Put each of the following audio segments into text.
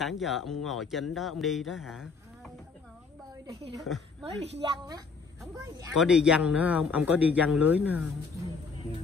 sáng giờ ông ngồi trên đó ông đi đó hả? Ờ, ông ngồi ông bơi đi nữa. mới đi văn á không có gì ăn. Có đi văn nữa không? Ông có đi văn lưới nữa không?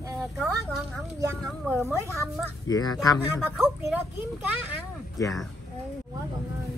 Ờ, có con ông văn ông vừa mới thăm á. Hả Văn thăm hai ba khúc gì đó kiếm cá ăn. Dạ. Ừ, quá con ơi.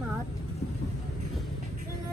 Mệt.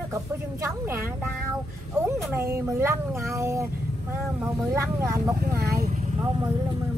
Cục cái xương sống nè đau. Uống cho mày 15 ngày ờ, một 15 ngàn một ngày một,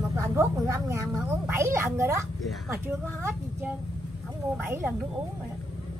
một lần thuốc 15 ngàn mà uống 7 lần rồi đó. Dạ. Mà chưa có hết gì trơn. Ông mua 7 lần thuốc uống rồi. Đó.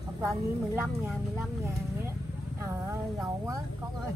một lần như 15 ngàn 15 ngàn vậy đó. Trời ơi giàu quá con ơi.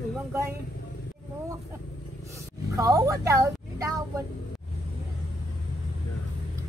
Người con cây mua khổ quá trời đau bệnh.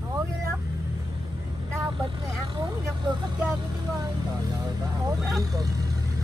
Khổ dữ lắm. Đau bệnh này ăn uống không được hết trơn cái chú ơi. Khổ lắm.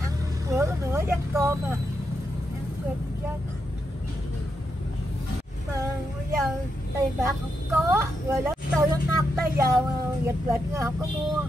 ăn bữa nửa chén cơm à. Ăn bệnh trơn giờ tiền bạc không có rồi lớp tư tháng năm tới giờ dịch bệnh không có mua.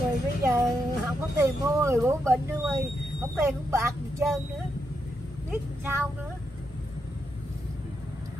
Rồi bây giờ không có tiền mua rồi bố bệnh nữa rồi không tiền không bạc gì trơn nữa. Biết làm sao nữa.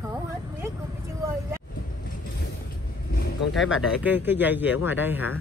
Khổ hết biết cái chú ơi. Con thấy bà để cái cái dây gì ở ngoài đây hả?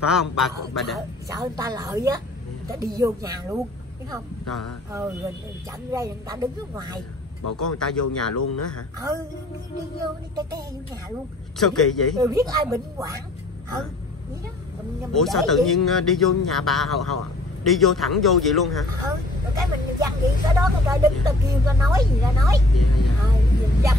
Phải không? Bà bà để sợ, sợ người ta lợi á người ta đi vô nhà luôn biết không? Rồi ờ rồi chặn dây người ta đứng ở ngoài bộ có người ta vô nhà luôn nữa hả? Ờ đi, vô đi te te vô nhà luôn. Sao kỳ vậy? Rồi biết ai bệnh hoạn. Ờ vậy đó. Mình, mình ủa sao tự vậy. nhiên ờ, đi vô nhà bà hầu hầu đi vô thẳng vô vậy luôn hả? Rồi cái mình dặn gì cái đó người ta đứng ta kêu ta nói gì ta nói. Dạ dạ. Ờ mình dặn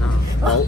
Ờ, ủa?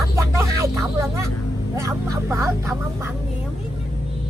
Ổng dặn tới hai cộng lần á. Rồi ông ông mở cộng ông bận gì không biết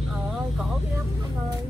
ờ khổ lắm ông ơi.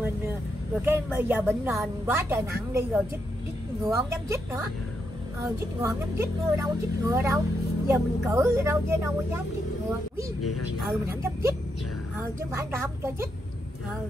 Mình ờ, rồi cái bây giờ bệnh nền quá trời nặng đi rồi chích chích ngừa không dám chích nữa ờ chích ngừa dám chích nữa đâu chích ngừa đâu. Giờ mình cử đi đâu chứ đâu có dám chích ngừa. Hả? Ờ mình không dám chích. Dạ. Ờ chứ không phải người ta không cho chích. Ờ.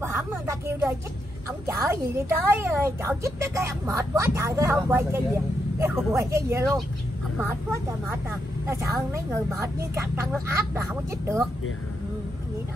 Có hổm người ta kêu rồi chích. Ông chở gì đi tới ờ, chợ chích đó cái ông mệt quá trời cái không quay cái gì cái quay cái gì luôn. Ông mệt quá trời mệt à. Ta sợ mấy người mệt với căng căng huyết áp là không có chích được. Dạ. Ừ, vậy đó.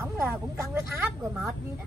Ổng là cũng căng huyết áp rồi mệt vậy đó.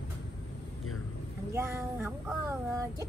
Dạ. Thành ra không có ờ, chích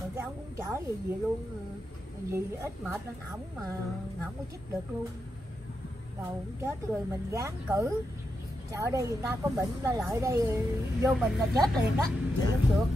rồi cái ông cũng chở gì gì luôn ờ, vì ít mệt lên ổng mà không có chích được luôn. Rồi cũng chết rồi mình gán cử. Sợ đây người ta có bệnh ta lợi đây vô mình là chết liền đó. Chịu không được.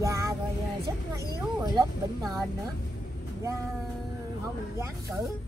Già rồi ờ, sức nó yếu rồi lớp bệnh nền nữa. Ra thôi mình gán cử.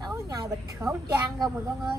Tối ngày bịch khẩu trang không rồi con ơi.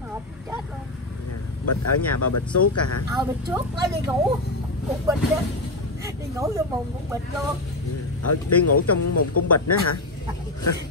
Hộp chết luôn. Dạ. bịch ở nhà bà bịch suốt à hả? Ờ bịch trước mới đi ngủ. Cũng bịch đó đi ngủ vô mùng cũng bịch luôn. Dạ. ở đi ngủ trong một cung bịch nữa hả?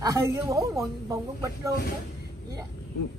Ờ vô ngủ mùng mùng cũng bịch luôn nữa Vậy đó.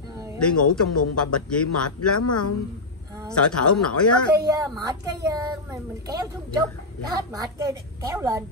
Trời đi ơi. ngủ trong mùng bà bịch vậy mệt lắm không? Ờ, sợ thở không nổi á. Khi ờ, mệt cái ờ, mình mình kéo xuống chút cái hết mệt cái kéo lên.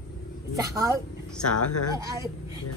Sợ. Sợ hả?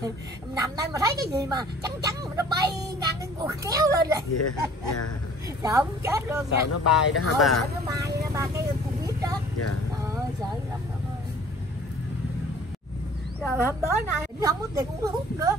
Ờ, nằm đây mà thấy cái gì mà trắng trắng mà nó bay ngang cái cuộc kéo lên rồi dạ dạ. Sợ muốn chết luôn nha. Sợ nó bay đó hả Ờ, bà? sợ nó bay nó ba cái con biết đó. Dạ. Trời ơi, sợ lắm. Rồi hôm đó nay không có tiền uống thuốc nữa.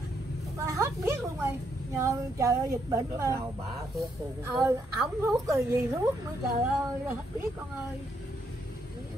Mà hết biết luôn rồi. Nhờ trời ơi dịch bệnh mà. bả thuốc cô Ờ, ổng thuốc rồi gì thuốc nữa trời ơi, hết biết con ơi.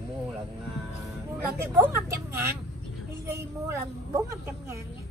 mua lần à, Mua lần cái bốn năm trăm ngàn. Đi đi mua lần bốn năm trăm ngàn nha.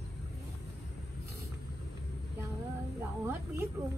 Trời ơi, giàu hết biết luôn.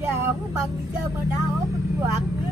Giờ không có bằng gì trơn mà đau ốm mình quạt nữa.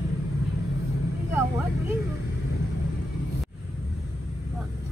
Giàu hết biết luôn.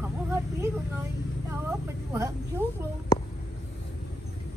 Không có hết biết luôn ơi. Đau ốm mình quạt suốt luôn.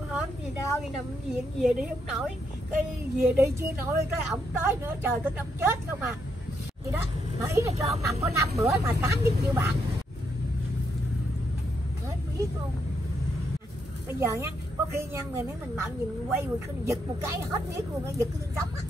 Hôm gì đau gì nằm viện về đi không nổi. Cái về đi chưa nổi cái ổng tới nữa trời cái ông chết không à. Gì đó mà ý là cho ông nằm có năm bữa mà tám chín triệu bạc. Hết biết luôn. Bây giờ nha có khi nha người mấy mình mặn nhìn quay rồi cứ giật một cái hết biết luôn giật cái xương sống á.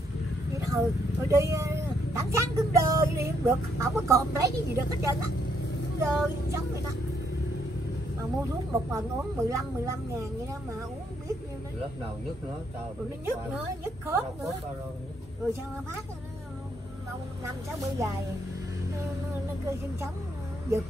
Vậy đó ừ rồi đi ờ, sáng cứng đơ đi không được không có còn lấy cái gì được hết trơn á đơ sống vậy đó. Mà mua thuốc một lần uống 15 15 ngàn vậy đó mà uống biết như nó lớp nào nhức nữa sao rồi nó nhức nữa nhức khớp nữa. rồi sao nó phát nó lâu năm sáu bữa dài. Nó, nó, nó cơ xương sống giật.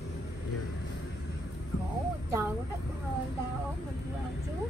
Khổ trời của đất ơi đau ốm mình ăn suốt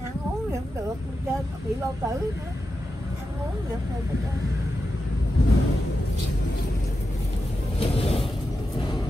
ăn uống thì không được mình trên nó bị bao tử nữa. Ăn uống thì không được trơn.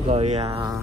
Rồi à,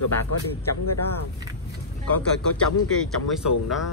rồi bà có đi chống cái đó không? Có có, có chống cái trong cái xuồng đó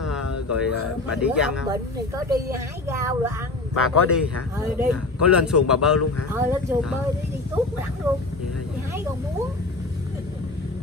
rồi à, bà đi ông không? bệnh thì có đi hái rau rồi ăn. Bà có đi hả? Ờ đi. À, có lên xuồng bà bơi luôn hả? Ờ lên xuồng À. bơi đi đi tuốt lẳng luôn. Dạ, đi dạ. hái rau muống.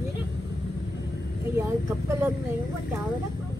Vậy đó. Bây giờ cụp cái lưng này nó quá trời đất luôn.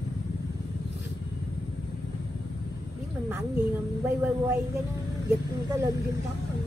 Mình mạnh gì mà mình quay quay quay cái nó giật cái lưng trên cống mình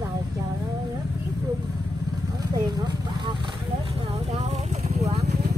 đầu trời ơi hết biết luôn. Không tiền không bạc lớn nào đau không mình quản nữa.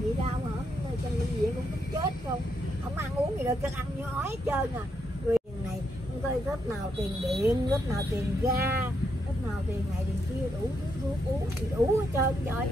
Chị đau mà không trong bệnh viện cũng cũng chết không không ăn uống gì đâu chắc ăn như ói trơn à. Tiền này không coi lớp nào tiền điện lớp nào tiền ga lớp nào tiền này tiền kia đủ thứ thuốc uống thì đủ hết trơn trời.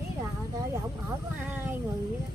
Ý là tại giờ ông ở có hai người vậy đó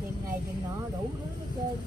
tiền này tiền nọ đủ thứ hết trơn.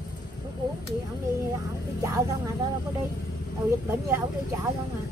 Thuốc uống thì ông đi ông đi chợ không à đâu đâu có đi. Đầu dịch bệnh giờ ông đi chợ không à.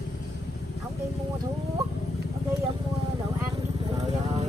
Ông đi mua thuốc ông đi ông mua đồ ăn Trời ơi,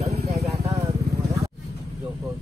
dẫn xe ra tới vô phường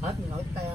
hết nổi te.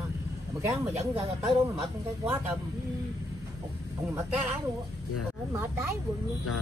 Mà cán mà dẫn ra tới đó mà mệt cái quá trời Ừ. ông mệt cá lái luôn á. Dạ. Ở mệt đáy quần luôn. À,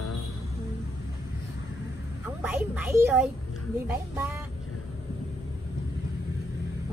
ừ. ông bảy bảy rồi đi bảy ba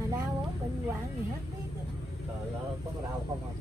mà đau ốm bệnh hoạn gì hết biết trời ơi có đau không à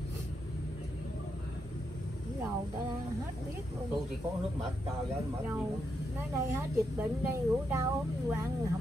Cái đầu ta hết biết luôn. Tôi thì có nước mệt trời ơi mệt nữa. nói đây hết dịch bệnh đây ngủ đau ốm hoạn không.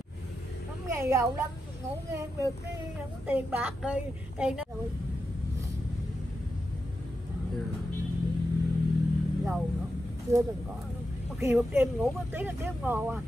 Không ngày gầu lắm ngủ ngang được cái không có tiền bạc rồi tiền đó. Rồi. Gầu nữa chưa từng có có khi một đêm ngủ có tiếng là tiếng ngò à.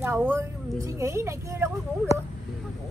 Gầu ơi mình suy nghĩ này kia đâu có ngủ được. Có ngủ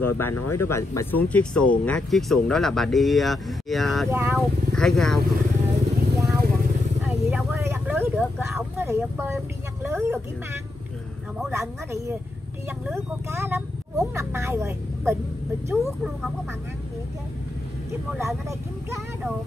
rồi bà nói đó bà bà xuống chiếc xuồng á. Chiếc xuồng đó là bà đi, à, đi à, dao hái rau Ờ, cái dao còn à, gì đâu có giăng lưới được. Ổng thì ông bơi ông đi giăng lưới rồi kiếm ăn. rồi mỗi lần á thì đi giăng lưới có cá lắm. Bốn năm nay rồi bệnh bệnh suốt luôn không có bằng ăn gì hết trơn. Chứ mỗi lần ở đây kiếm cá đồ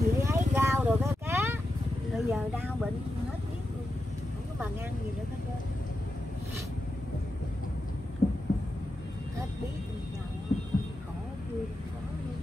gì đi hái rau rồi cái cá. Bây giờ đau bệnh hết biết luôn. Không có bằng ăn gì nữa hết trơn hết biết luôn trời ơi, khổ chưa khổ luôn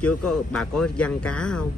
chưa có bà có dân cá không?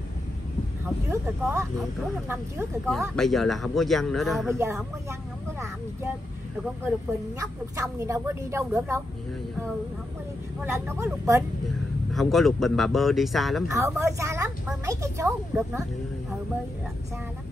Hồi trước rồi có Dạ, hồi có. trước năm năm trước rồi có. Dạ, bây giờ là không có dân nữa đó hả? bây giờ không có văn không có làm gì trơn. Rồi con coi lục bình nhóc lục xong thì đâu có đi đâu được đâu. Dạ, dạ, ừ, không có đi. Một lần đâu có lục bình. Dạ. không có lục bình bà bơi đi xa lắm hả? Ờ bơi xa lắm bơi mấy cây số cũng được nữa. Dạ, dạ. ờ bơi xa lắm.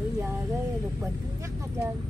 Bây giờ cái lục bình cứ nhắc hết trơn.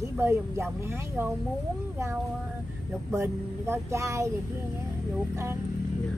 Chỉ bơi vòng vòng này hái rau muống rau ờ, lục bình rau chai rồi kia luộc ăn. Dạ.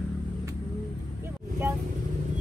Trơn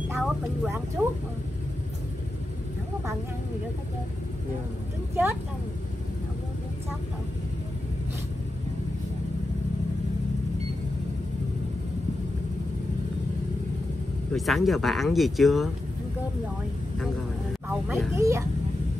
đau ốm bệnh hoạn suốt không có bằng ăn gì nữa hết trơn tính chết đâu không có tính sống đâu. Rồi sáng giờ bà ăn gì chưa? Ăn cơm rồi. Ăn rồi. bầu mấy Dạ. ký à?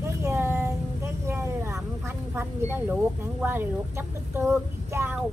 Cái ờ, cái ờ, làm khoanh khoanh gì đó luộc ngày hôm qua thì luộc chấm cái tương với chao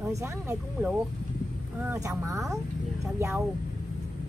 rồi sáng nay cũng luộc. Ờ, xào mỡ Dạ. xào dầu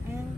ăn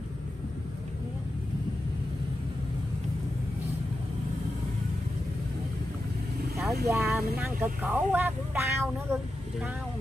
sợ già mình ăn cực khổ quá cũng đau nữa cưng Dạ. đau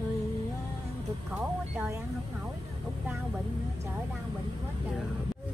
ừ. nó ăn cực khổ quá trời ăn không nổi cũng đau bệnh nữa, sợ đau bệnh quá trời Dạ.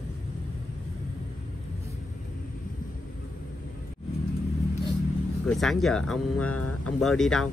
rồi sáng giờ ông ờ, ông bơi đi đâu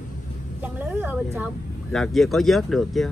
chăn lưới ở bên Dạ. sông là giờ có vớt được chưa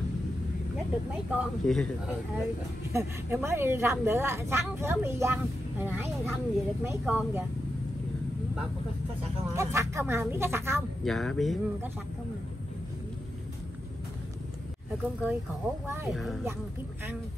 dắt được mấy con ừ. ừ. Mới đi thăm được sáng sớm đi văn hồi nãy đi thăm về được mấy con kìa bà có cái, cái sạc không cá hả sặc không à? Biết cá sặc không? Dạ biết. Ừ, cá sặc không à? Rồi con coi khổ quá rồi Dạ. phải văn kiếm ăn.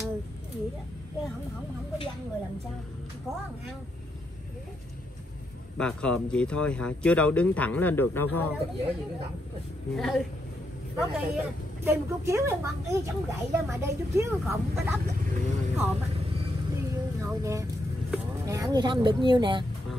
Ừ cái gì đó. Chứ không không không có văn rồi làm sao? Có ăn. Ăn bà khòm vậy thôi hả? Chưa đâu đứng thẳng lên được đâu phải không? dễ gì cái thẳng Ừ. ừ. Có khi đi một chút xíu thôi mà đi chống gậy đó mà đi chút xíu khổng tới đất khòm á. Đi ngồi nè. Nè ăn đi thăm được nhiêu nè? Ờ,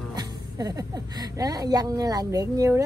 đó văn làm được nhiêu đó.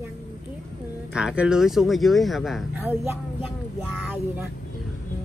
Dạ. Kiếp thả cái lưới xuống ở dưới hả bà? Ờ văn văn già gì nè. Ừ,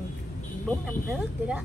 bốn năm thước vậy đó.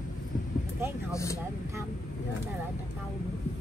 Cái hồi mình lại mình thăm. Nó ta lại ta câu nữa.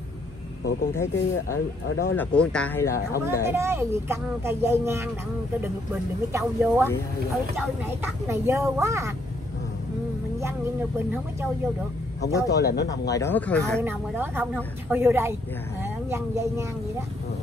Ủa con thấy cái ở ở đó là của người ta hay là không ông để? cái đó là gì căng cây dây ngang đặng cái đừng bình đừng có trâu vô á. Ừ trâu này tắt này dơ quá à Ờ. ừ, văng những đừng bình không có trâu vô được. Không có Thôi. coi là nó nằm ngoài đó thôi hả? ờ nằm ngoài đó không không trâu vô đây. Ờ, ông văng dây ngang vậy đó. Ờ,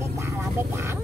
cái cà là cái cản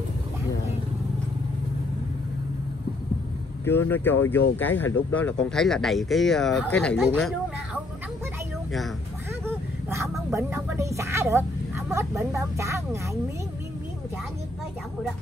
chưa nó cho vô cái hồi lúc đó là con thấy là đầy cái ờ, Ờ, cái này luôn á. luôn nè. Ừ, đóng tới đây luôn. Dạ. Quá cứ ông ông bệnh đâu có đi xả được. Ông hết bệnh ông xả ngày miếng miếng miếng ông xả với tới chồng rồi đó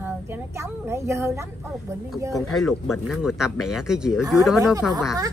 ờ, cho nó chống để dơ lắm có một bệnh nó con, dơ con thấy lục bình á người ta bẻ cái gì ở Ờ, dưới đó để nó phải đọt bà?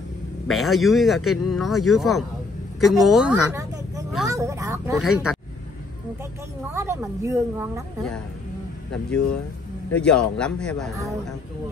bẻ ở dưới cái nó ở dưới phải không? Ờ, cái ngố hả? nữa, cái, cái ngó rồi cái đọt nữa. Con thấy người ta cái cái ngó đó mình dưa ngon lắm nữa. Dạ. Ừ. làm dưa ừ. nó giòn lắm hay bà? Ờ. Không?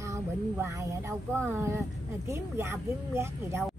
Đau bệnh hoài à, đâu có ờ, kiếm gạo kiếm gác gì đâu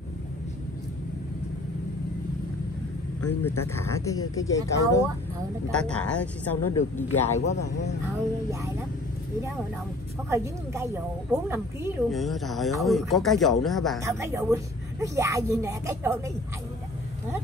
Ê, người ta thả cái cái dây câu câu đó. á. Ờ, nó người ta thả sao nó được dài quá bà. Ha ờ dài lắm. Vậy đó rồi đầu có khơi dính cây dồ bốn năm ký luôn. Dạ, trời Ừ. ơi có cái dồ nữa hả bà? Đâu cái dồ nó dài gì nè cái dồ nó dài gì nè hết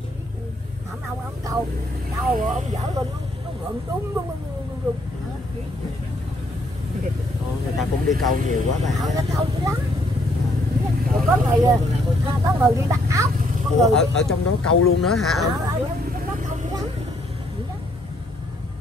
hổng ông ông câu. Câu rồi ông dở lên nó nó gợn đúng đúng đúng đúng Ồ, người ta cũng đi câu nhiều quá bà. Ờ, ha nó câu dữ lắm. Có người ờ, có người đi bắt ốc Ủa, ở, ở trong đó câu luôn nữa hả Ờ, ông? ở trong đó câu dữ lắm. Vậy đó.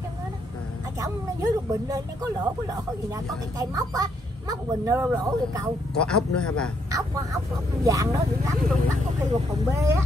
trong đó đó. À, ở trong nó dưới cái bình lên nó có lỗ có lỗ gì nè. Có cái cây móc á. Móc bình nó lỗ rồi cầu. Có ốc nữa hả bà? Ốc ốc ốc vàng đó dữ lắm luôn. Bắt có khi một phần bê á.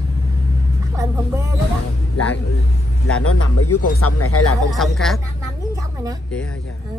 Bắt lần phần bê đó đó. Là là nó nằm ở dưới con sông này hay là con Ờ, sông ờ, khác? nằm, nằm dưới sông này nè. Vậy hả dạ. Ừ.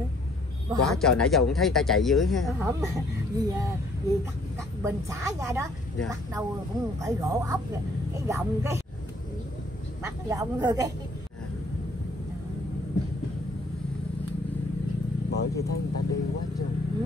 Quá trời nãy giờ cũng thấy người ta chạy dưới ha. Hổm vì à, vì cắt, cắt bình xả ra đó dạ. bắt đầu cũng cái gỗ ốc cái gọng cái bắt gọng rồi cái. Bởi vì thấy người ta đi quá trời. Ừ.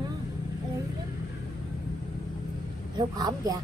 lúc hổm kìa à,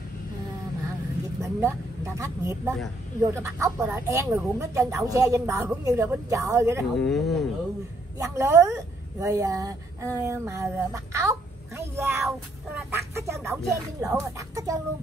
mà dịch bệnh đó người ta thất nghiệp đó dạ. vô ta bắt ốc rồi đen rồi cũng cái chân đậu xe trên bờ cũng như là bến chợ vậy đó. Ừ. ừ. văn lứ rồi à, à, mà bắt ốc hay dao nó đặt cái chân đậu xe trên lộ rồi đặt cái chân luôn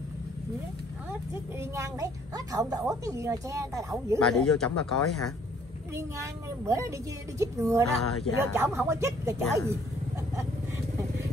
Ừ, đó chứ đi ngang đấy hết thộn ta ủa cái gì mà xe ta đậu dữ bà vậy? đi vô trống bà coi hả đi ngang bữa đó đi đi chích ngừa đó À, dạ. vô chổng không có chích rồi chở Dạ. gì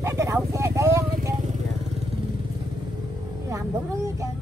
thấy ta đậu xe đen hết trơn dạ Ừ. làm đủ thứ hết trơn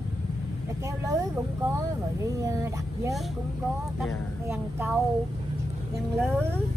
Rồi kéo lưới cũng có rồi đi ờ, đặt vớn cũng có cách Dạ. văn câu văn lưới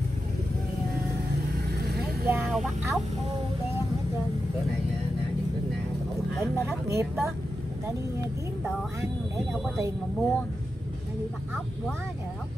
dao bắt ốc ô đen hết trơn. Bữa này nè dịch bệnh nè khổ hại. bệnh là thất nghiệp đó. Người ta đi ờ, kiếm đồ ăn để đâu có tiền mà mua. Người ta đi bắt ốc quá trời ốc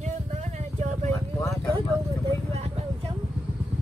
như nó cho tiền Mệt quá, trời luôn trời tiền ra đâu sống.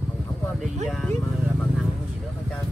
Không, không có đi à, mà là bằng ăn gì nữa hết trơn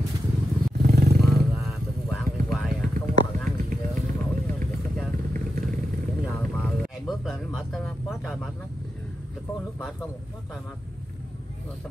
mà à, bệnh hoạn hoài à, không có bằng ăn gì nữa, nổi được hết trơn cũng nhờ mà ngày bước là nó mệt quá trời mệt lắm. Có nước mệt không? Một quá trời mệt. Rồi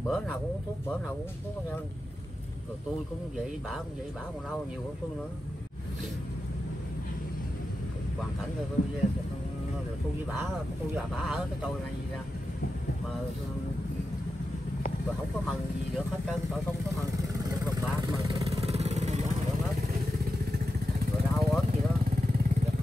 bữa nào cũng uống thuốc bữa nào cũng uống thuốc với nhau. Rồi tôi cũng vậy bả cũng vậy bả còn đau nhiều hơn tôi nữa. Hoàn cảnh tôi tôi là tôi với bả tôi với bà, bả ở cái tôi này gì ra mà ừ, tôi không có mần gì được hết trơn tôi không có mần. Được lòng bạc mà không có được hết rồi đau ốm gì đó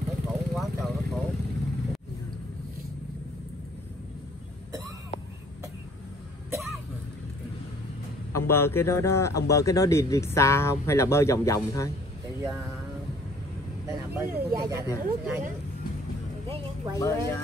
thấy khổ quá trời nó khổ ông bơ cái đó đó ông bơ cái đó đi đi xa không? Hay là bơ vòng vòng thôi? Thì đây là bơi cũng dài dài dài nè nước bơi ờ,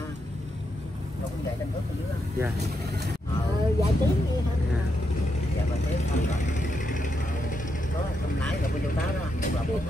nó cũng dài trên nước ở dưới á. dạ. Ờ ờ, vài tiếng đi hả? Dạ. Dạ mà thế không rồi có hôm nãy là đó mấy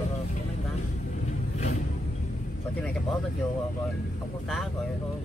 còn cái này cho bỏ nó vô rồi không có cá rồi thôi.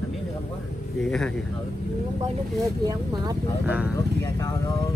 Làm biết được không có. Hả dạ. ừ. Bơi nước ngược gì không mệt. Ở À. bên nước đi ra cho nó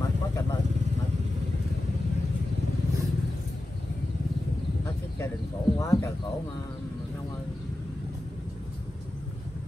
mệt quá trời mệt mệt hết sức gia đình khổ quá trời khổ mà mà ông ơi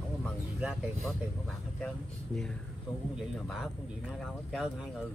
không có mần gì ra tiền có tiền có bạc hết trơn. Dạ. Tôi cũng vậy mà bả cũng vậy nó đâu hết trơn hai người.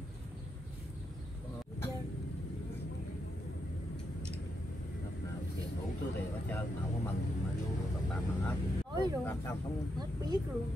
Tiền đủ số tiền hết trơn mà không có mần mà vô được đồng bạc mà hết. Tối luôn. sao không hết biết luôn.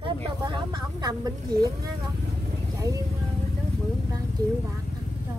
Cái bà hôm mà ông nằm bệnh viện á không chạy ờ, nó mượn ba triệu bạc không cho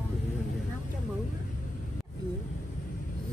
không cho mượn viện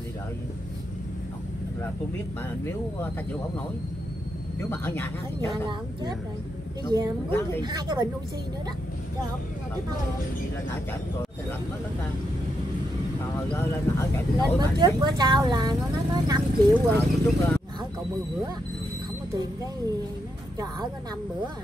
đi đợi. Là tôi biết mà nếu ta chịu không nổi nếu mà ở nhà ha ở nhà là ông chết Dạ. rồi. Không mới dám đi. hai cái bình oxy nữa đó. Cho ông tiếp thôi Vì lên ở chợ rồi thì làm hết tất rồi lên ở lên bữa trước bữa sau là nó nói nó 5 triệu rồi. Ờ, ở cậu 10 bữa. Không có tiền cái cho ở có 5 bữa à.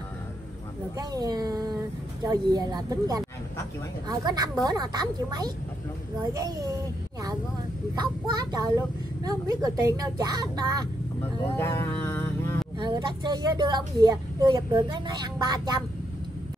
rồi cái ờ, cho về là tính ra ờ, có 5 bữa là 8 triệu mấy. Rồi cái nhà khóc quá trời luôn. Nó không biết rồi tiền đâu trả người ta ra ờ, taxi á, đưa ông về đưa dọc đường cái nói ăn 300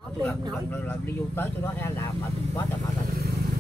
ông đi lần nổi. lần lần lần đi vô tới chỗ đó ha là mệt quá trời mệt rồi.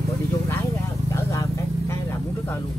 Rồi đi vô lái ra trở ra cái cái là muốn đứt tay luôn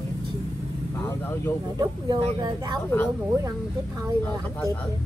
rồi rồi vô rồi đút vô rồi cái ống vô mũi rằng tiếp thôi là Ờ, không thở, kịp thở. nữa.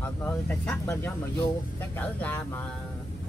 Ờ, coi ta sát bên đó mà vô cái trở ra mà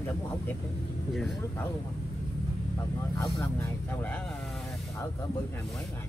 đừng muốn không kịp Dạ. muốn đứt thở luôn mà còn ở có năm ngày sao lẽ ờ, ở cỡ 10 ngày mấy ngày?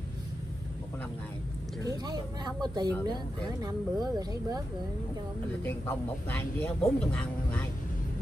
Một có năm ngày chỉ thấy nó không có tiền nữa ở năm bữa rồi thấy bớt rồi nó cho Thì tiền phòng một ngày gì bốn trăm ngàn một ngày.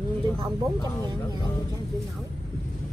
Ừ, tiền phòng 400 ngàn Ờ, ngày đó, đó. sao chịu nổi?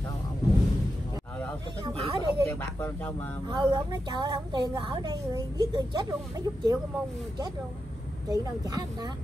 Sao ông rồi ông tính Ông gì ở đây đi. bạc sao mà, mà... ừ ông nói trời ơi, ông tiền rồi ở đây rồi giết người chết luôn mấy chục triệu cái môn chết luôn. Tiền đâu trả người ta?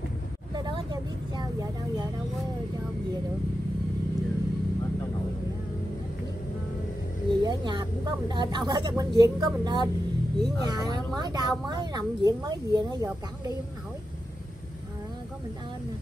Tới đó cho biết sao giờ đâu giờ đâu có cho ông về được. Nổi. vì ở nhà cũng có mình ơn ông ở trong bệnh viện cũng có mình ơn vì ở nhà mới đau mới nằm viện mới về nó giờ cẳng đi không nổi. À, có mình ơn nè.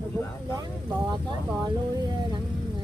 Rồi cũng gắng bò tới bò lui đặng mà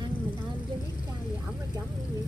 ăn mình ơn chứ biết sao giờ ổng có chồng như vậy.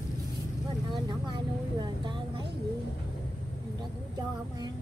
Có mình ơn không ai nuôi rồi người ta thấy gì. Người ta cũng cho ông ăn.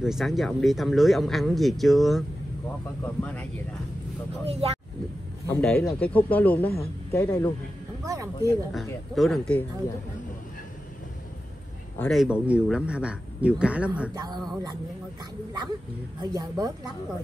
Rồi sáng giờ ông đi thăm lưới ông ăn gì chưa? Có có con mới nãy về là có có ra Ông để là cái khúc đó luôn đó hả? Kế đây luôn hả? không có đằng kia rồi À, tối đằng kia. ừ, Dạ. Ở đây bộ nhiều lắm hả bà? Nhiều cá lắm hả? Trời ơi, hồi lần ngồi cá dữ lắm Dạ. bây giờ bớt lắm rồi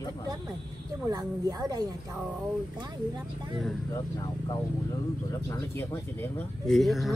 ít lắm rồi chứ một lần gì ở đây là trời ơi cá dữ lắm cá Dạ. lớp nào câu lưới rồi lớp nào nó chia hết sự điện đó Vậy hả?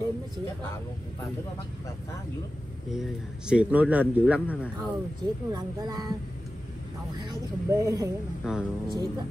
đêm nó xịt luôn ta thấy nó bắt là cá dữ lắm Dạ, dạ. Nó lên dữ lắm hả bà? ừ xịt một lần ta la đầu hai cái thùng bê này xịt á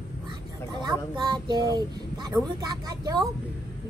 trời cá lóc cá chê cá đủ thứ cá cá chốt.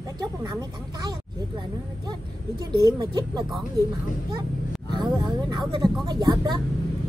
Cá chốt con nằm mấy cẳng cái xịt là nó, nó chết. Thì chứ điện mà chích mà còn gì mà không chết. Ờ ờ nó nổi người ta có cái vợt đó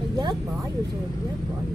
nó vớt bỏ vô xuồng vớt bỏ vô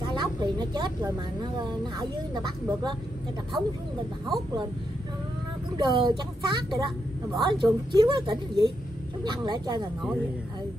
cá lóc thì nó chết rồi mà nó nó ở dưới nó bắt được đó. Cái ta phóng xuống mình ta hốt lên. Nó, nó cứ đờ trắng xác rồi đó. Nó bỏ lên xuồng xíu á tỉnh gì. Sống nhăn lại chơi là ngồi. Vậy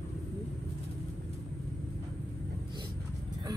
ừ.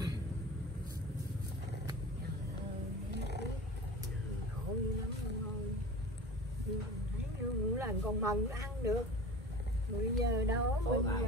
Ngộ dữ lắm ông ơi. Ừ, thấy nó lần còn mần nó ăn được bây giờ đâu bây ngày. giờ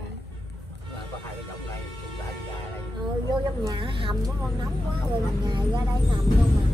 Là có hai cái giọng đây cũng đã đi ra đây ờ, vô trong nhà nó hầm nó con nóng quá rồi lần ngày ra đây nằm không mà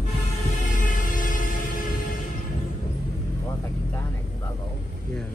có cái chiếc cá này cũng đỡ gỗ Dạ.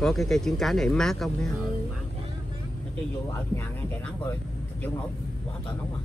Có cái cây trứng cá này mát không không? ừ. nó chứ vô ở nhà nghe trời nắng rồi chịu nổi quá trời nóng mà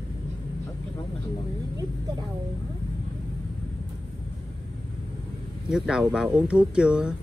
nó nhức cái đầu. Nhức đầu bà uống thuốc chưa?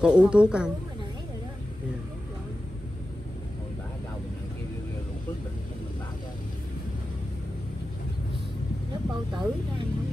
Có uống thuốc không?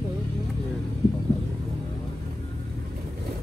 rồi Dạ.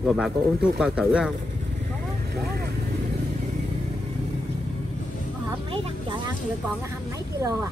Rồi. bà có uống thuốc bao tử không? có mấy tháng trời ăn rồi còn có hai mấy kilo à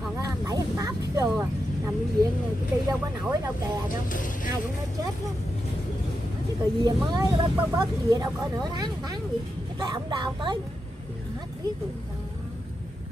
còn có hai bảy hai tám kilo à nằm viện rồi đi đâu có nổi đâu kè đâu ai cũng nói chết á từ gì mới bớt bớt bớt gì đâu có nửa tháng tháng gì. Cái tới ổng đau tới. Nữa. hết biết luôn ơi,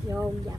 dồn dập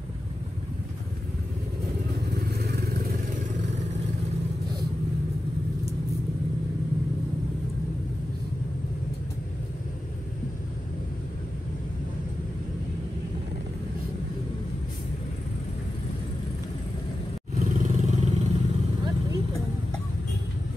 hết biết luôn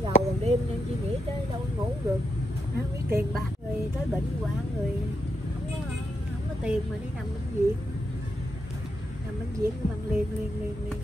giàu còn đêm nên chỉ nghĩ tới đâu ngủ được. Không biết tiền bạc người tới bệnh hoạn người không có không có tiền mà đi nằm bệnh viện. Nằm bệnh viện bằng liền liền liền liền.